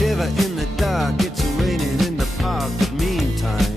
shiver in the dark, it's raining in the park, but meantime.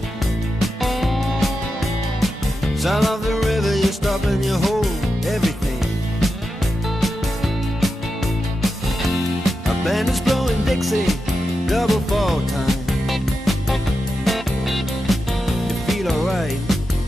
Sound of the river, you stop and you hold everything. A band is blowing Dixie, double fall time. You feel alright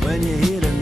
when you hear the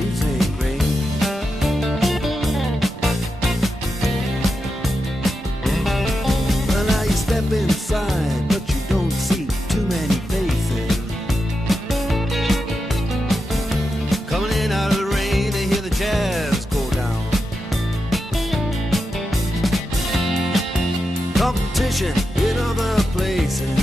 competition in other places.